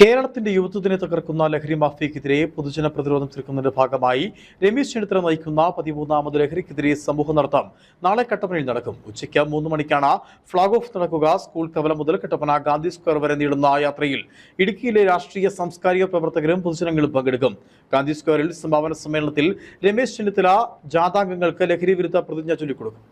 കേരളത്തിന്റെ യുവത്വത്തിനെ തകർക്കുന്ന ലഹരി മാഫിയക്കെതിരെ പൊതുജന പ്രതിരോധം തീർക്കുന്നതിന്റെ ഭാഗമായി രമേശ് ചെന്നിത്തല നയിക്കുന്ന പതിമൂന്നാമത് ലഹരിക്കെതിരെ സമൂഹ നടത്തം നാളെ കട്ടപ്പനയിൽ നടക്കും. ഉച്ചയ്ക്ക് മൂന്ന് മണിക്കാണ് ഫ്ളാഗ് ഓഫ് നടക്കുക. സ്കൂൾ കവല മുതൽ കട്ടപ്പന ഗാന്ധി സ്ക്വയർ വരെ നീളുന്ന യാത്രയിൽ ഇടുക്കിയിലെ രാഷ്ട്രീയ സാംസ്കാരിക പ്രവർത്തകരും പൊതുജനങ്ങളും പങ്കെടുക്കും. ഗാന്ധി സ്ക്വയറിൽ സമാപന സമ്മേളനത്തിൽ രമേശ് ചെന്നിത്തല ജാഥാംഗങ്ങൾക്ക് ലഹരി വിരുദ്ധ പ്രതിജ്ഞ ചൊല്ലിക്കൊടുക്കും.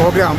പ്രോഗ്രാം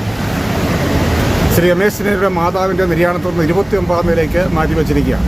ശ്രീ രമേശ് ചെന്നിത്തലയുടെ മാതാവിന്റെ നിര്യാണത്തിൽ നിന്ന് ഇരുപത്തി ഒമ്പതാം തീയതിയിലേക്ക് മാറ്റിവെച്ചിരിക്കുകയാണ്.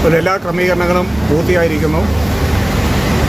അതിൽ എല്ലാ ക്രമീകരണങ്ങളും പൂർത്തിയായിരിക്കുന്നു.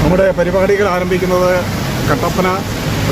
നമ്മുടെ പരിപാടികൾ ആരംഭിക്കുന്നത് കട്ടപ്പന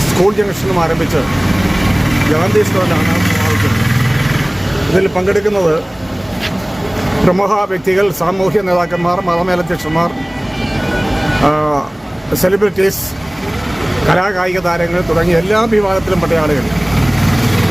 സ്കൂൾ ജംഗ്ഷനും ആരംഭിച്ച് ഗാന്ധി സ്റ്റോറിലാണ് ഇതിൽ പങ്കെടുക്കുന്നത് പ്രമുഖ വ്യക്തികൾ സാമൂഹ്യ നേതാക്കന്മാർ മതമേലധ്യക്ഷന്മാർ സെലിബ്രിറ്റീസ് കലാകായിക താരങ്ങൾ തുടങ്ങിയ എല്ലാ വിഭാഗത്തിലും പെട്ട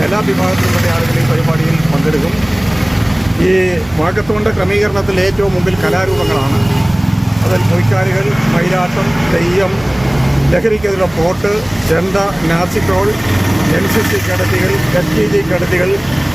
എല്ലാ വിഭാഗത്തിൽപ്പെട്ട ആളുകൾ ഈ പരിപാടിയിൽ പങ്കെടുക്കും. ഈ വാക്കത്തോണ്ട ക്രമീകരണത്തിൽ ഏറ്റവും മുമ്പിൽ കലാരൂപങ്ങളാണ്. അതിൽ പൊയ്ക്കാരികൾ മയിലാട്ടം തെയ്യം ലഹരിക്കെതിരെ പോട്ട് ചെണ്ട നാസിട്രോൾ എൻ സി സി കേഡറ്റുകൾ എസ് ടി ജി കേഡറ്റുകൾ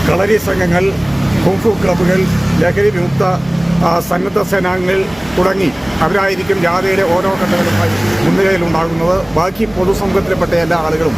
കളരി സംഘങ്ങൾ കുംഫു ക്ലബ്ബുകൾ ലഹരി വിമുക്ത സന്നദ്ധ സേനാംഗങ്ങൾ തുടങ്ങി. അവരായിരിക്കും ജാഥയുടെ ഓരോ ഘട്ടങ്ങളുമായി മുൻനിരയിലുണ്ടാകുന്നത്. ബാക്കി പൊതുസമൂഹത്തിൽപ്പെട്ട എല്ലാ ആളുകളും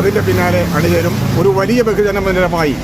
അതിന്റെ പിന്നാലെ അണിചേരും. ഒരു വലിയ ബഹുജന ബഹുജനമന്ദിരമായി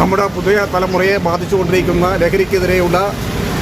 നമ്മുടെ പുതിയ തലമുറയെ ബാധിച്ചുകൊണ്ടിരിക്കുന്ന ലഹരിക്കെതിരെയുള്ള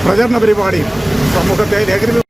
പ്രചരണ പരിപാടി സമൂഹത്തെ ലഹരി